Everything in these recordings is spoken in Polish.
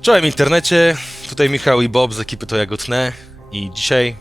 Czołem internecie, tutaj Michał i Bob z ekipy To Jagotne i dzisiaj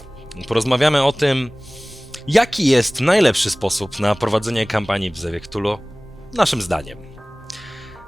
porozmawiamy o tym, jaki jest najlepszy sposób na prowadzenie kampanii w Zewie Cthulhu, naszym zdaniem.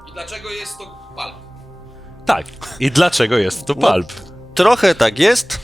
I dlaczego jest to pal? Tak, i dlaczego jest to No. pulp? Trochę tak jest,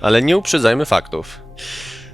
ale nie uprzedzajmy faktów.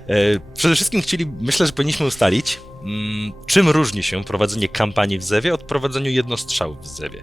E, Przede wszystkim chcieli, myślę, że powinniśmy ustalić, mm, czym różni się prowadzenie kampanii w Zewie od prowadzenia jednostrzałów w Zewie.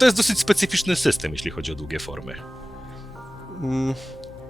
To jest dosyć specyficzny system, jeśli chodzi o długie formy. Mm,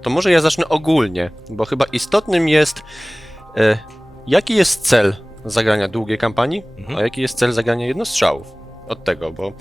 To może ja zacznę ogólnie, bo chyba istotnym jest, e, jaki jest cel zagrania długiej kampanii, Mhm. a jaki jest cel zagrania jednostrzałów. Od tego, bo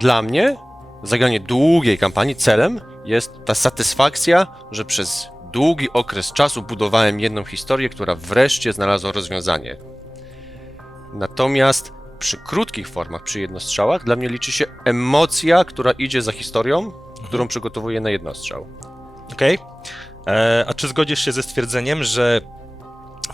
dla mnie zagranie długiej kampanii celem jest ta satysfakcja, że przez długi okres czasu budowałem jedną historię, która wreszcie znalazła rozwiązanie. Natomiast przy krótkich formach, przy jednostrzałach, dla mnie liczy się emocja, która idzie za historią, którą przygotowuję na jednostrzał. Okej. E, A czy zgodzisz się ze stwierdzeniem, że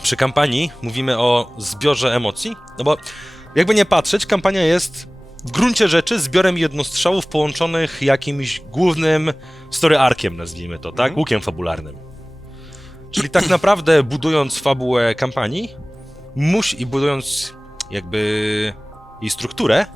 przy kampanii mówimy o zbiorze emocji? No bo jakby nie patrzeć, kampania jest w gruncie rzeczy zbiorem jednostrzałów połączonych jakimś głównym story arkiem, nazwijmy to, tak? Mhm. Łukiem fabularnym. Czyli tak naprawdę budując fabułę kampanii, musi i budując jakby jej strukturę,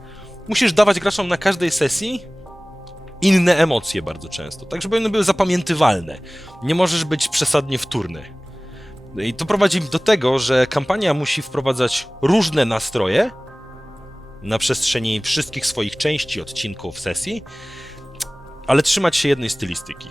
musisz dawać graczom na każdej sesji inne emocje bardzo często, tak żeby one były zapamiętywalne. Nie możesz być przesadnie wtórny. I to prowadzi do tego, że kampania musi wprowadzać różne nastroje na przestrzeni wszystkich swoich części, odcinków, sesji, ale trzymać się jednej stylistyki.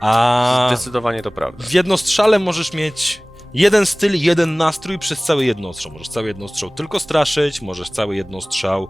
A Zdecydowanie to prawda. w jednostrzale możesz mieć jeden styl, jeden nastrój przez cały jednostrzał. Możesz cały jednostrzał tylko straszyć, możesz cały jednostrzał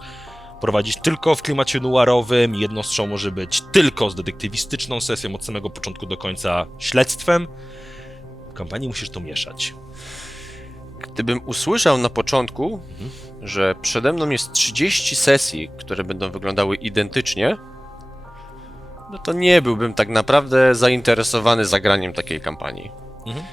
prowadzić tylko w klimacie noiarowym, jednostrzał może być tylko z detektywistyczną sesją od samego początku do końca śledztwem. W kampanii musisz to mieszać. Gdybym usłyszał na początku, że przede mną jest 30 sesji, które będą wyglądały identycznie, no to nie byłbym tak naprawdę zainteresowany zagraniem takiej kampanii. Mhm.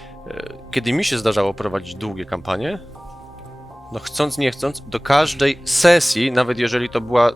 Kiedy mi się zdarzało prowadzić długie kampanie, no chcąc nie chcąc, do każdej sesji, nawet jeżeli to była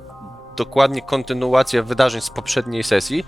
dokładnie kontynuacja wydarzeń z poprzedniej sesji,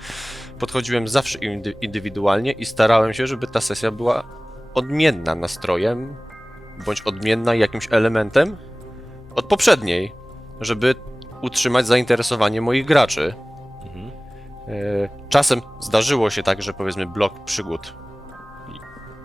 podchodziłem zawsze indy- indywidualnie i starałem się, żeby ta sesja była odmienna nastrojem, bądź odmienna jakimś elementem od poprzedniej, żeby utrzymać zainteresowanie moich graczy. Mhm. E, Czasem zdarzyło się tak, że powiedzmy blok przygód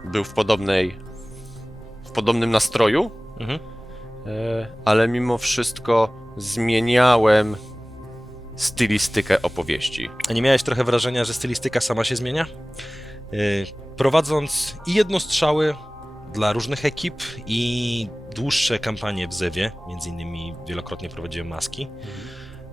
był w podobnej, w podobnym nastroju, Mhm. e, ale mimo wszystko zmieniałem stylistykę opowieści. A nie miałeś trochę wrażenia, że stylistyka sama się zmienia? Yy, Prowadząc i jednostrzały dla różnych ekip, i dłuższe kampanie w Zewie, między innymi wielokrotnie prowadziłem maski,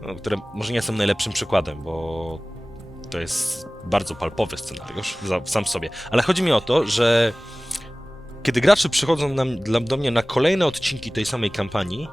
no, które może nie są najlepszym przykładem, bo to jest bardzo palpowy scenariusz sam w sobie. Ale chodzi mi o to, że kiedy gracze przychodzą nam, do mnie na kolejne odcinki tej samej kampanii,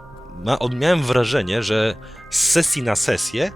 ma, miałem wrażenie, że z sesji na sesję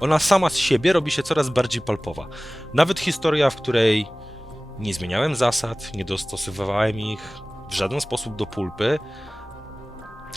ona sama z siebie robi się coraz bardziej palpowa. Nawet historia, w której nie zmieniałem zasad, nie dostosowywałem ich w żaden sposób do pulpy.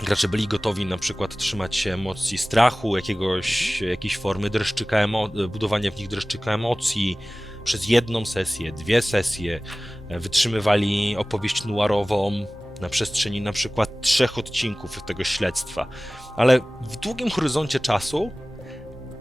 Gracze byli gotowi na przykład trzymać się emocji strachu, jakiegoś, jakiejś formy dreszczyka emo- budowania w nich dreszczyka emocji przez jedną sesję, dwie sesje. E, Wytrzymywali opowieść noiarową na przestrzeni na przykład trzech odcinków tego śledztwa. Ale w długim horyzoncie czasu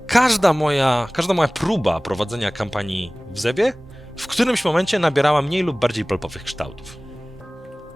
każda moja, każda moja próba prowadzenia kampanii w Zewie w którymś momencie nabierała mniej lub bardziej palpowych kształtów.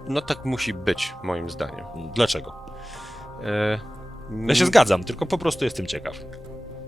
No tak musi być, moim zdaniem. Dlaczego? E, Ja się zgadzam, tylko po prostu jestem ciekaw.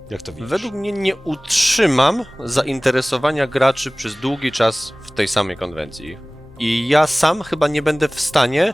Jak to widzisz? Według mnie nie utrzymam zainteresowania graczy przez długi czas w tej samej konwencji. I ja sam chyba nie będę w stanie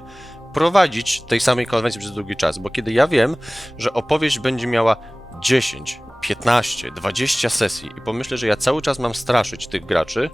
prowadzić tej samej konwencji przez długi czas, bo kiedy ja wiem, że opowieść będzie miała 10, 15, 20 sesji i pomyślę, że ja cały czas mam straszyć tych graczy,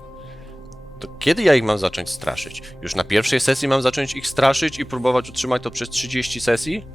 to kiedy ja ich mam zacząć straszyć? Już na pierwszej sesji mam zacząć ich straszyć i próbować utrzymać to przez 30 sesji?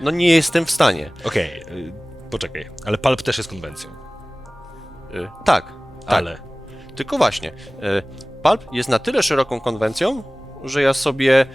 No nie jestem w stanie. Okej, y, poczekaj, ale palp też jest konwencją. Y, tak, tak. Ale. Tylko właśnie, e, Pulp jest na tyle szeroką konwencją, że ja sobie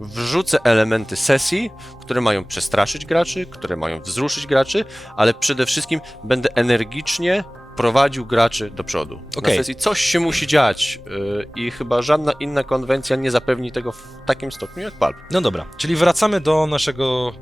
wrzucę elementy sesji, które mają przestraszyć graczy, które mają wzruszyć graczy, ale przede wszystkim będę energicznie prowadził graczy do przodu. Okej. Na sesji coś się musi dziać yy, i chyba żadna inna konwencja nie zapewni tego w takim stopniu jak Pulp. No dobra, czyli wracamy do naszego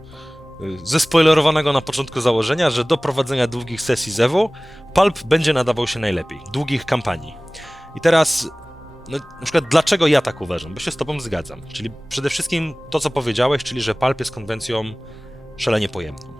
y, zespoilerowanego na początku założenia, że do prowadzenia długich sesji Zewu Pulp będzie nadawał się najlepiej, długich kampanii. I teraz, no, na przykład dlaczego ja tak uważam, bo się z tobą zgadzam. Czyli przede wszystkim to, co powiedziałeś, czyli że Pulp jest konwencją szalenie pojemną.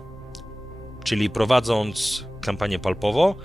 Czyli prowadząc kampanię palpowo,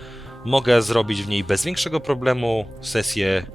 mogę zrobić w niej bez większego problemu sesję,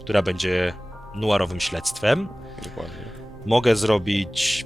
która będzie noirowym śledztwem, Dokładnie. Mogę zrobić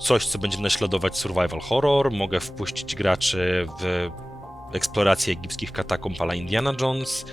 coś, co będzie naśladować survival horror, mogę wpuścić graczy w eksplorację egipskich katakomb ala Indiana Jones.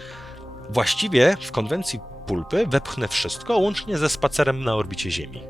Właściwie w konwencji pulpy wepchnę wszystko, łącznie ze spacerem na orbicie Ziemi.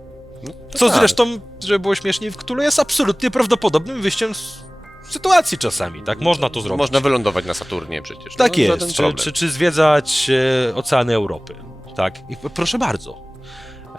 No, Co tak. zresztą, żeby było śmieszniej, w Cthulhu jest absolutnie prawdopodobnym wyjściem z sytuacji czasami, tak? Można to zrobić. Można wylądować na Saturnie przecież. Tak no, jest, czy, czy, czy zwiedzać e, oceany Europy, tak? I proszę bardzo.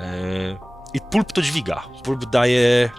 E, I pulp to dźwiga. Pulp daje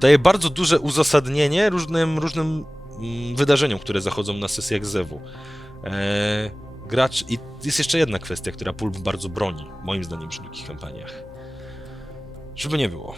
daje bardzo duże uzasadnienie różnym, różnym mm, wydarzeniom, które zachodzą na sesjach Zewu. E, gracz... I jest jeszcze jedna kwestia, która pulp bardzo broni, moim zdaniem, przy długich kampaniach. Żeby nie było.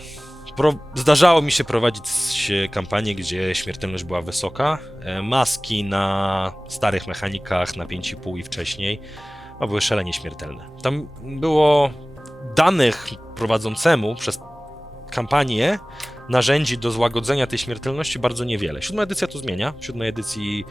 Pro... Zdarzało mi się prowadzić się kampanie, gdzie śmiertelność była wysoka. E, Maski na starych mechanikach na 5,5 i wcześniej a były szalenie śmiertelne. Tam było danych prowadzącemu przez kampanię narzędzi do złagodzenia tej śmiertelności bardzo niewiele. Siódma edycja to zmienia. W siódmej edycji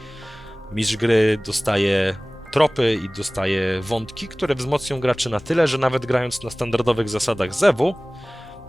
mistrz gry dostaje tropy i dostaje wątki, które wzmocnią graczy na tyle, że nawet grając na standardowych zasadach Zewu,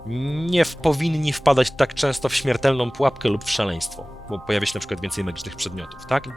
nie powinni wpadać tak często w śmiertelną pułapkę lub w szaleństwo, bo pojawia się na przykład więcej magicznych przedmiotów, tak?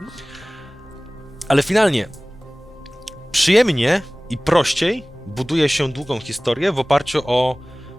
Ale finalnie przyjemnie i prościej buduje się długą historię w oparciu o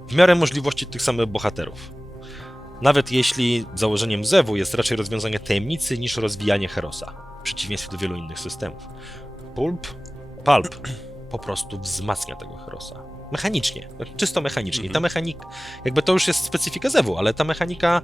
w miarę możliwości tych samych bohaterów. Nawet jeśli założeniem Zewu jest raczej rozwiązanie tajemnicy niż rozwijanie Herosa, w przeciwieństwie do wielu innych systemów. Pulp, Pulp po prostu wzmacnia tego Herosa. Mechanicznie, czysto mechanicznie. I ta mechanik, jakby to już jest specyfika Zewu, ale ta mechanika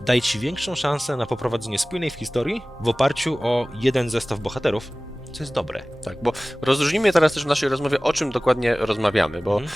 daje ci większą szansę na poprowadzenie spójnej w historii w oparciu o jeden zestaw bohaterów, co jest dobre. Tak, bo rozróżnijmy teraz też w naszej rozmowie, o czym dokładnie rozmawiamy, bo Mhm.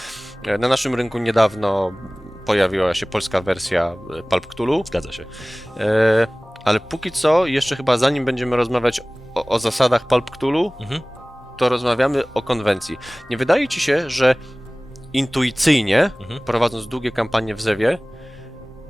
e, na naszym rynku niedawno pojawiła się polska wersja e, Pulp Cthulhu, Zgadza się. e, ale póki co, jeszcze chyba zanim będziemy rozmawiać o, o zasadach Pulp Cthulhu, Mhm. To rozmawiamy o konwencji. Nie wydaje ci się, że intuicyjnie, Mhm. prowadząc długie kampanie w Zewie,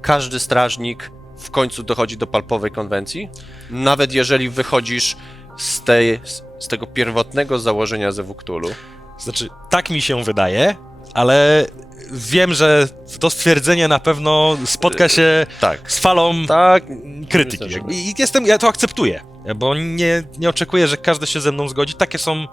każdy strażnik w końcu dochodzi do palpowej konwencji? Nawet jeżeli wychodzisz z, tej, z- tego pierwotnego założenia Zewu Cthulhu. Znaczy, tak mi się wydaje, ale wiem, że to stwierdzenie na pewno spotka się Tak. z falą Tak, krytyki. I jestem, ja to akceptuję, bo nie, nie oczekuję, że każdy się ze mną zgodzi. Takie są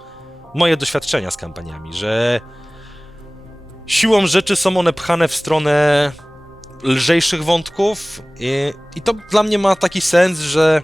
moje doświadczenia z kampaniami, że siłą rzeczy są one pchane w stronę lżejszych wątków i, i to dla mnie ma taki sens, że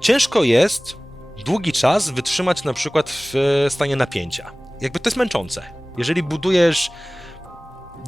ciężko jest długi czas wytrzymać na przykład w stanie napięcia. Jakby to jest męczące. Jeżeli budujesz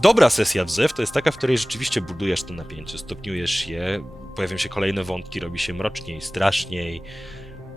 dobra sesja wzyw to jest taka, w której rzeczywiście budujesz to napięcie, stopniujesz je, pojawią się kolejne wątki, robi się mroczniej, straszniej.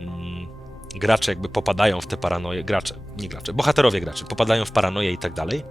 Mm, gracze jakby popadają w te paranoje, gracze, nie gracze, bohaterowie graczy popadają w paranoję i tak dalej.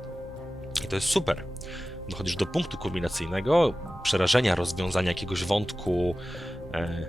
I to jest super. Dochodzisz do punktu kulminacyjnego, przerażenia, rozwiązania jakiegoś wątku, e,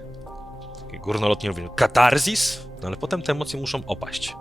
górnolotnie mówię, katarzis, no ale potem te emocje muszą opaść.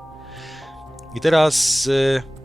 I teraz e,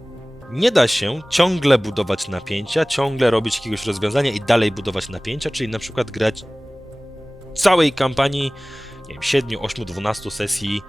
nie da się ciągle budować napięcia, ciągle robić jakiegoś rozwiązania i dalej budować napięcia, czyli na przykład grać całej kampanii, nie wiem, 7, 8, 12 sesji,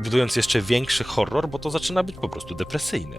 budując jeszcze większy horror, bo to zaczyna być po prostu depresyjne.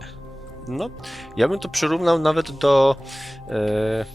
No, ja bym to przyrównał nawet do e,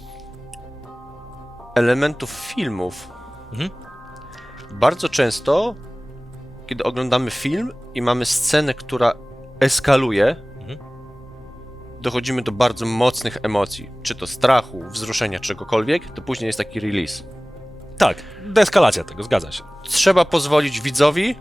elementów filmów. Mhm. Bardzo często, kiedy oglądamy film i mamy scenę, która eskaluje. Dochodzimy do bardzo mocnych emocji, czy to strachu, wzruszenia, czegokolwiek, to później jest taki release. Tak, deeskalacja tego, zgadza się. Trzeba pozwolić widzowi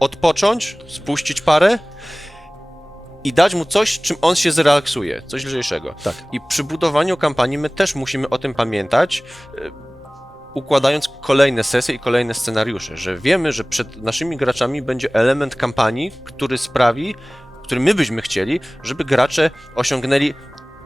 odpocząć, spuścić parę i dać mu coś, czym on się zrelaksuje, coś lżejszego. Tak. I przy budowaniu kampanii my też musimy o tym pamiętać, e, układając kolejne sesje i kolejne scenariusze, że wiemy, że przed naszymi graczami będzie element kampanii, który sprawi, który my byśmy chcieli, żeby gracze osiągnęli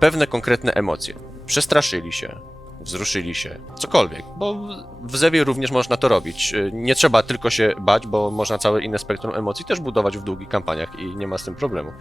pewne konkretne emocje. Przestraszyli się, wzruszyli się, cokolwiek, bo w- Zewie również można to robić. E, Nie trzeba tylko się bać, bo można całe inne spektrum emocji też budować w długich kampaniach i nie ma z tym problemu.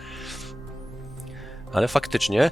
Ale faktycznie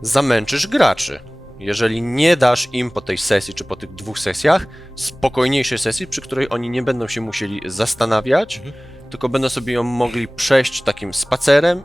zamęczysz graczy. Jeżeli nie dasz im po tej sesji, czy po tych dwóch sesjach, spokojniejszej sesji, przy której oni nie będą się musieli zastanawiać, Mhm. Tylko będą sobie ją mogli przejść takim spacerem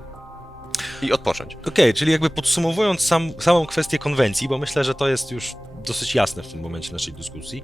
i odpocząć. Okej, czyli jakby podsumowując sam, samą kwestię konwencji, bo myślę, że to jest już dosyć jasne w tym momencie naszej dyskusji.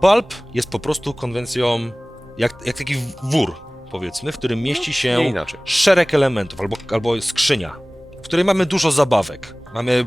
Pulp jest po prostu konwencją jak, jak taki wór, powiedzmy, w którym mieści Nie się szereg elementów, albo, albo skrzynia, w której mamy dużo zabawek. Mamy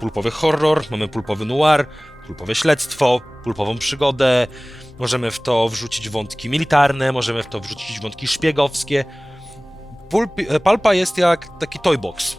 pulpowy horror, mamy pulpowy noir, pulpowe śledztwo, pulpową przygodę, możemy w to wrzucić wątki militarne, możemy w to wrzucić wątki szpiegowskie. Pulp, e, Pulpa jest jak taki toy box.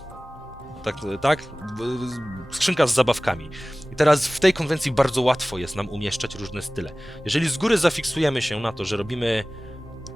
Tak, tak? W- Skrzynka z zabawkami. I teraz w tej konwencji bardzo łatwo jest nam umieszczać różne style. Jeżeli z góry zafiksujemy się na to, że robimy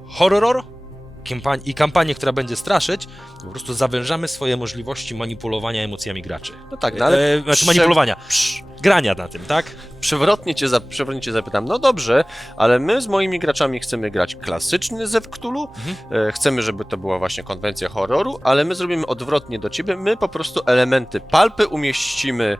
horror i kampanię, która będzie straszyć, po prostu zawężamy swoje możliwości manipulowania emocjami graczy. No tak, no ale E, znaczy prze- manipulowania, Psz, grania na tym, tak? przewrotnie, cię za, przewrotnie cię zapytam, no dobrze, ale my z moimi graczami chcemy grać klasyczny Zew Cthulhu, Mhm. e, chcemy, żeby to była właśnie konwencja horroru, ale my zrobimy odwrotnie do ciebie, my po prostu elementy palpy umieścimy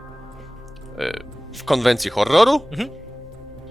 e, w konwencji horroru, Mhm.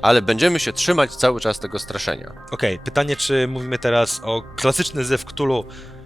ale będziemy się trzymać cały czas tego straszenia. Okej, pytanie, czy mówimy teraz o klasyczny Zew Cthulhu,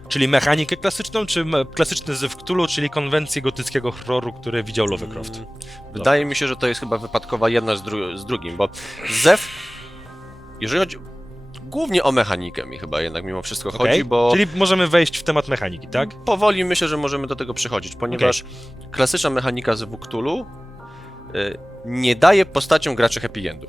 czyli mechanikę klasyczną, czy klasyczny Zew Cthulhu, czyli konwencję gotyckiego horroru, który widział Lovecraft? Mm, Wydaje mi się, że to jest chyba wypadkowa jedna z, dru- z drugim, bo Zew, jeżeli chodzi głównie o mechanikę mi chyba jednak mimo wszystko Okej, chodzi, bo... Czyli możemy wejść w temat mechaniki, tak? Powoli myślę, że możemy do tego przychodzić, ponieważ klasyczna mechanika z Cthulhu y, nie daje postaciom graczy happy endu.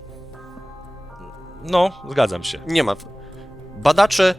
No, zgadzam się. Nie ma. Badacze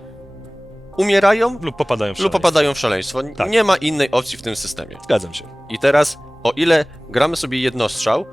umierają Lub popadają w lub szaleństwo. popadają w szaleństwo. Tak. Nie ma innej opcji w tym systemie. Zgadzam się. I teraz, o ile gramy sobie jednostrzał,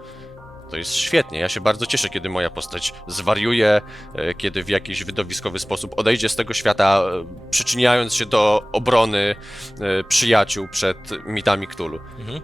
to jest świetnie. Ja się bardzo cieszę, kiedy moja postać zwariuje, e, kiedy w jakiś wydowiskowy sposób odejdzie z tego świata, e, przyczyniając się do obrony e, przyjaciół przed mitami Cthulhu. Mhm.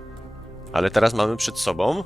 Ale teraz mamy przed sobą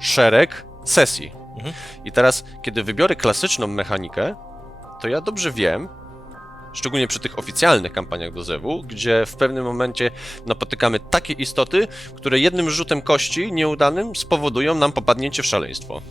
szereg sesji. Mhm. I teraz, kiedy wybiorę klasyczną mechanikę, to ja dobrze wiem, szczególnie przy tych oficjalnych kampaniach do Zewu, gdzie w pewnym momencie napotykamy takie istoty, które jednym rzutem kości nieudanym spowodują nam popadnięcie w szaleństwo.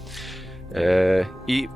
E, I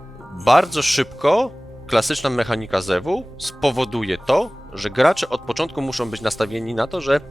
bardzo szybko klasyczna mechanika Zewu spowoduje to, że gracze od początku muszą być nastawieni na to, że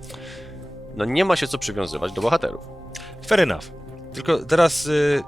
no nie ma się co przywiązywać do bohaterów. Fair enough. Tylko teraz y,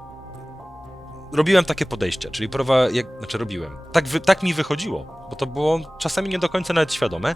robiłem takie podejście, czyli prowa, jak, znaczy robiłem. Tak, wy, tak mi wychodziło, bo to było czasami nie do końca nawet świadome,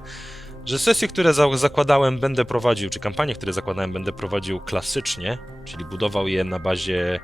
że sesje, które za, zakładałem, będę prowadził, czy kampanie, które zakładałem, będę prowadził klasycznie, czyli budował je na bazie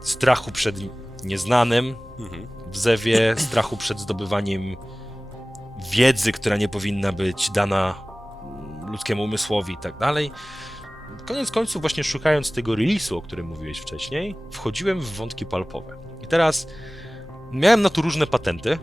strachu przed nieznanym, w zewie, strachu przed zdobywaniem wiedzy, która nie powinna być dana ludzkiemu umysłowi i tak dalej. Koniec końców, właśnie szukając tego release'u, o którym mówiłeś wcześniej, wchodziłem w wątki palpowe. I teraz miałem na to różne patenty.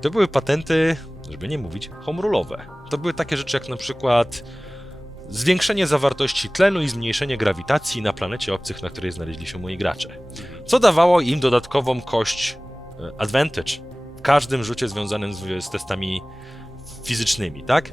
To były patenty, żeby nie mówić, home rule'owe. To były takie rzeczy jak na przykład zwiększenie zawartości tlenu i zmniejszenie grawitacji na planecie obcych, na której znaleźli się moi gracze. Co dawało im dodatkową kość e, advantage w każdym rzucie związanym z, z testami fizycznymi, tak?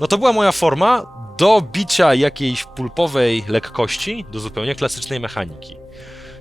No to była moja forma do bicia jakiejś pulpowej lekkości do zupełnie klasycznej mechaniki.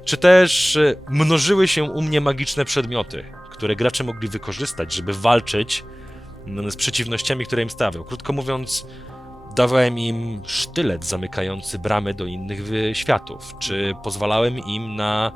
Czy też e, mnożyły się u mnie magiczne przedmioty, które gracze mogli wykorzystać, żeby walczyć mm, z przeciwnościami, które im stawiał. Krótko mówiąc, dawałem im sztylet zamykający bramy do innych światów, czy pozwalałem im na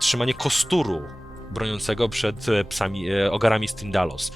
trzymanie kosturu broniącego przed e, psami, e, ogarami z Tyndalos.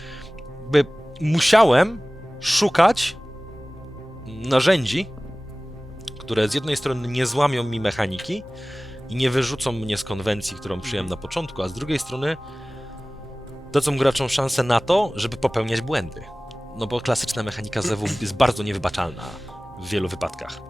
By musiałem szukać narzędzi, które z jednej strony nie złamią mi mechaniki i nie wyrzucą mnie z konwencji, którą przyjąłem na początku, a z drugiej strony dadzą graczom szansę na to, żeby popełniać błędy. no bo klasyczna mechanika zewu jest bardzo niewybaczalna w wielu wypadkach.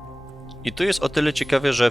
I tu jest o tyle ciekawie, że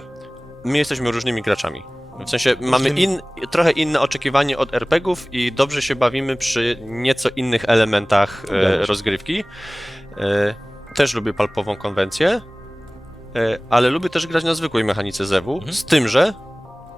my jesteśmy różnymi graczami. W sensie mamy in, trochę inne oczekiwanie od RPGów i dobrze się bawimy przy nieco innych elementach e, rozgrywki. E, też lubię palpową konwencję, e, ale lubię też grać na zwykłej mechanice zewu, Mhm. z tym, że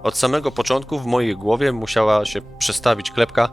od samego początku w mojej głowie musiała się przestawić klepka.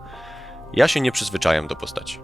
Ja się nie przyzwyczajam do postaci.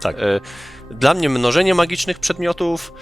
Tak. E, Dla mnie mnożenie magicznych przedmiotów,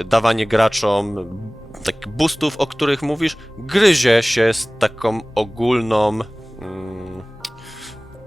e, dawanie graczom takich boostów, o których mówisz, gryzie się z taką ogólną mm,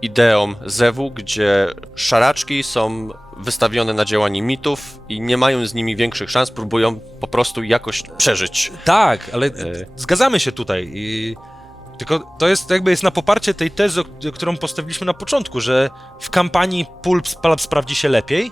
ideą zewu, gdzie szaraczki są wystawione na działanie mitów i nie mają z nimi większych szans, próbują po prostu jakoś przeżyć. Tak, ale E. zgadzamy się tutaj. I... Tylko to jest jakby jest na poparcie tej tezy, którą postawiliśmy na początku, że w kampanii pulp sprawdzi się lepiej,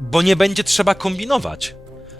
bo nie będzie trzeba kombinować.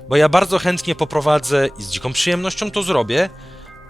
Bo ja bardzo chętnie poprowadzę i z dziką przyjemnością to zrobię,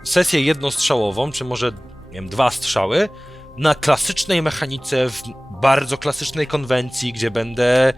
sesję jednostrzałową, czy może nie wiem, dwa strzały, na klasycznej mechanice, w bardzo klasycznej konwencji, gdzie będę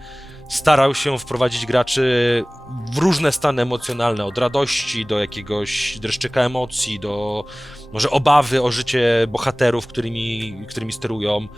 starał się wprowadzić graczy w różne stany emocjonalne, od radości do jakiegoś dreszczyka emocji, do może obawy o życie bohaterów, którymi, którymi sterują.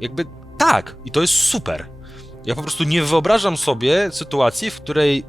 Jakby tak, i to jest super. Ja po prostu nie wyobrażam sobie sytuacji, w której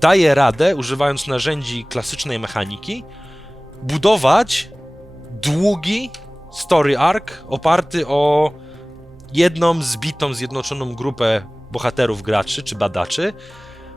daję radę, używając narzędzi klasycznej mechaniki, budować długi story arc oparty o jedną zbitą, zjednoczoną grupę bohaterów, graczy czy badaczy.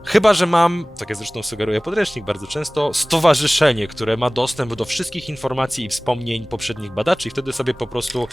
Chyba, że mam, tak jak zresztą sugeruje podręcznik bardzo często, stowarzyszenie, które ma dostęp do wszystkich informacji i wspomnień poprzednich badaczy i wtedy sobie po prostu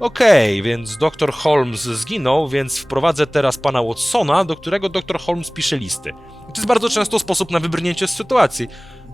okej, więc dr Holmes zginął, więc wprowadzę teraz pana Watsona, do którego dr Holmes pisze listy. I to jest bardzo często sposób na wybrnięcie z sytuacji.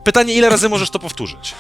Pytanie, ile razy możesz to powtórzyć?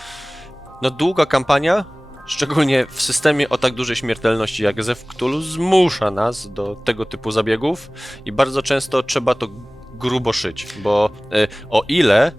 No długa kampania, szczególnie w systemie o tak dużej śmiertelności jak Zew Cthulhu, zmusza nas do tego typu zabiegów i bardzo często trzeba to grubo szyć, bo y, o ile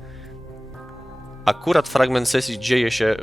akurat fragment sesji dzieje się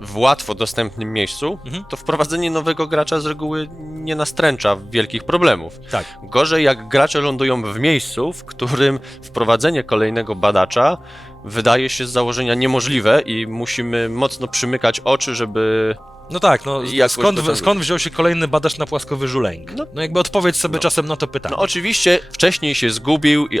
w łatwo dostępnym miejscu, Mhm. to wprowadzenie nowego gracza z reguły nie nastręcza wielkich problemów. Tak. Gorzej jak gracze lądują w miejscu, w którym wprowadzenie kolejnego badacza wydaje się z założenia niemożliwe i musimy mocno przymykać oczy, żeby... No tak, no skąd, skąd wziął się kolejny badacz na płaskowy żulęk? No- No, jakby odpowiedź sobie no. czasem na to pytanie. No oczywiście wcześniej się zgubił i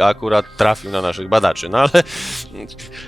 akurat trafił na naszych badaczy, no ale...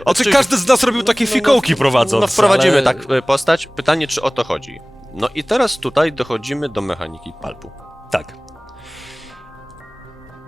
Znaczy, każdy z nas robił takie No, no, fikołki prowadząc. No wprowadzimy ale... tak e, postać. Pytanie, czy o to chodzi. No i teraz tutaj dochodzimy do mechaniki palpu. Tak.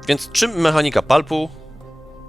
Więc czym mechanika palpu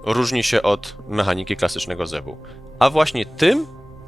różni się od mechaniki klasycznego zewu? A właśnie tym,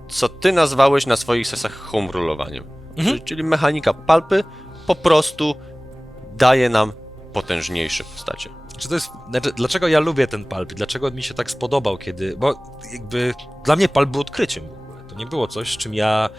co ty nazwałeś na swoich sesjach home rulowaniem. Mhm. Czyli, mechanika palpy po prostu daje nam potężniejsze postacie. Czy to jest. Znaczy, dlaczego ja lubię ten palp? Dlaczego mi się tak spodobał, kiedy. Bo jakby dla mnie palp był odkryciem w ogóle. To nie było coś, z czym ja.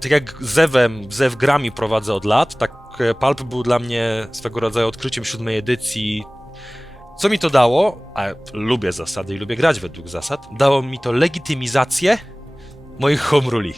Tak jak zewem, zew grami prowadzę od lat, tak e, palp był dla mnie swego rodzaju odkryciem siódmej edycji. Co mi to dało? A lubię zasady i lubię grać według zasad. Dało mi to legitymizację moich home ruli.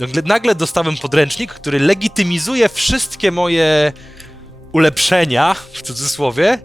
Nagle, nagle dostałem podręcznik, który legitymizuje wszystkie moje ulepszenia, w cudzysłowie,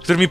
którymi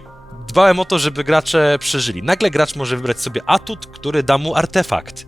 dbałem o to, żeby gracze przeżyli. Nagle gracz może wybrać sobie atut, który da mu artefakt,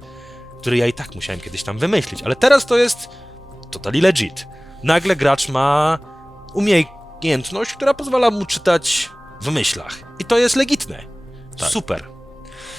który ja i tak musiałem kiedyś tam wymyślić, ale teraz to jest totally legit. Nagle gracz ma umiejętność, która pozwala mu czytać w myślach. I to jest legitne. Tak. Super.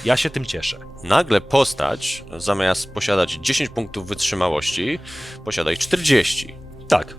Ja się tym cieszę. Nagle postać, zamiast posiadać 10 punktów wytrzymałości, posiadaj 40. Tak.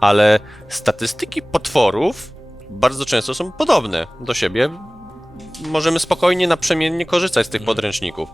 ale statystyki potworów bardzo często są podobne do siebie. Możemy spokojnie naprzemiennie korzystać z tych Mhm. podręczników.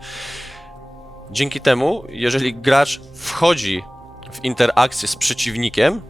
Dzięki temu, jeżeli gracz wchodzi w interakcję z przeciwnikiem,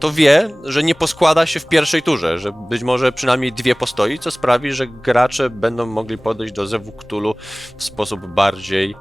to wie, że nie poskłada się w pierwszej turze, że być może przynajmniej dwie postoi, co sprawi, że gracze będą mogli podejść do Zewu Cthulhu w sposób bardziej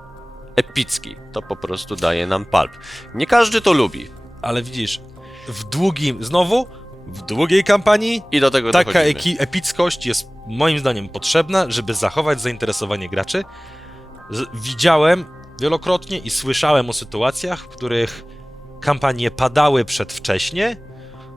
epicki. To po prostu daje nam palp. Nie każdy to lubi Ale widzisz, w długim, znowu, w długiej kampanii i do tego taka dochodzimy. epickość jest moim zdaniem potrzebna, żeby zachować zainteresowanie graczy. Widziałem wielokrotnie i słyszałem o sytuacjach, w których kampanie padały przedwcześnie,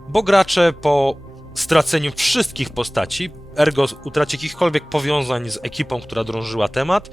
bo gracze po straceniu wszystkich postaci, ergo utracie jakichkolwiek powiązań z ekipą, która drążyła temat,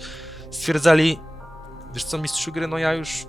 stwierdzali, wiesz co, mistrzu gry, no ja już,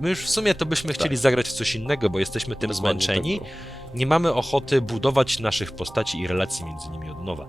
my już w sumie to byśmy chcieli zagrać w coś innego, bo jesteśmy tym Dokładnie zmęczeni, tak było. nie mamy ochoty budować naszych postaci i relacji między nimi od nowa.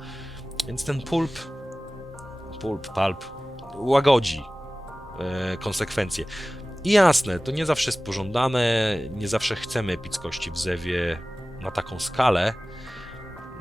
Więc ten pulp, pulp, pulp łagodzi e, konsekwencje. I jasne, to nie zawsze jest pożądane, nie zawsze chcemy epickości w Zewie na taką skalę,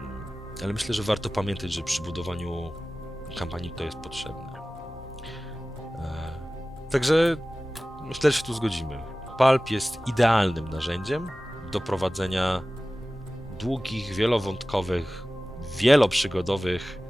Mm, ale myślę, że warto pamiętać, że przy budowaniu kampanii to jest potrzebne. E, Także myślę, że się tu zgodzimy. Pulp jest idealnym narzędziem do prowadzenia długich, wielowątkowych, wieloprzygodowych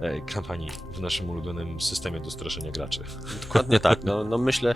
e, kampanii w naszym ulubionym systemie do graczy. Dokładnie tak. No, no myślę.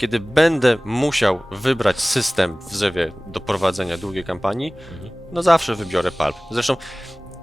Kiedy będę musiał wybrać system w Zewie do prowadzenia długiej kampanii, Mhm. no zawsze wybiorę Pulp. Zresztą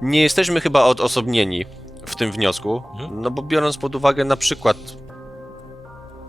nie jesteśmy chyba odosobnieni w tym wniosku, Mhm. no bo biorąc pod uwagę na przykład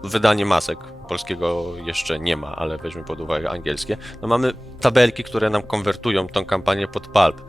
wydanie masek, polskiego jeszcze nie ma, ale weźmy pod uwagę angielskie, no mamy tabelki, które nam konwertują tą kampanię pod pulp.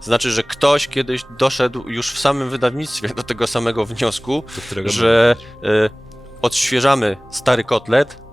Znaczy, że ktoś kiedyś doszedł już w samym wydawnictwie do tego samego wniosku, że y, odświeżamy stary kotlet,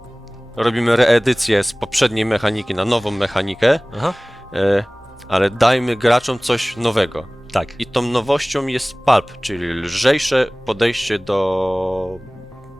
robimy reedycję z poprzedniej mechaniki na nową mechanikę, Aha, y, ale dajmy graczom coś nowego. tak. I tą nowością jest pulp, czyli lżejsze podejście do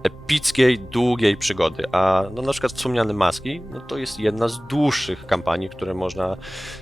epickiej, długiej przygody. A no, na przykład wspomniane maski, no to jest jedna z dłuższych kampanii, które można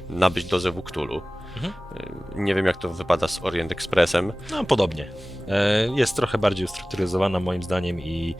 nabyć do Zewu Cthulhu. Mhm. Y, Nie wiem, jak to wypada z Orient Expressem. No, podobnie. E, Jest trochę bardziej ustrukturyzowana moim zdaniem i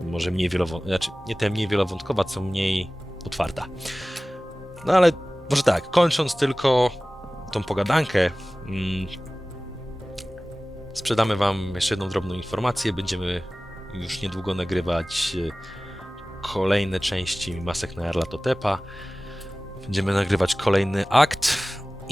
może mniej wielowątkowa, znaczy nie tyle mniej wielowątkowa, co mniej otwarta. No ale może tak, kończąc tylko tą pogadankę, mm, sprzedamy wam jeszcze jedną drobną informację. Będziemy już niedługo nagrywać e, kolejne części Masek na Jarlatotepa. Będziemy nagrywać kolejny akt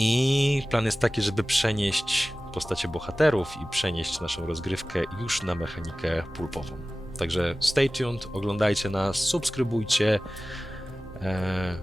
i plan jest taki, żeby przenieść postacie bohaterów i przenieść naszą rozgrywkę już na mechanikę pulpową. Także stay tuned, oglądajcie nas, subskrybujcie. E,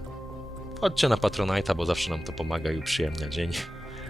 chodźcie na Patronite'a, bo zawsze nam to pomaga i uprzyjemnia dzień.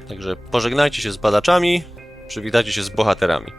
Także pożegnajcie się z badaczami, przywitajcie się z bohaterami.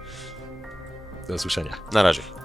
Do usłyszenia. Na razie.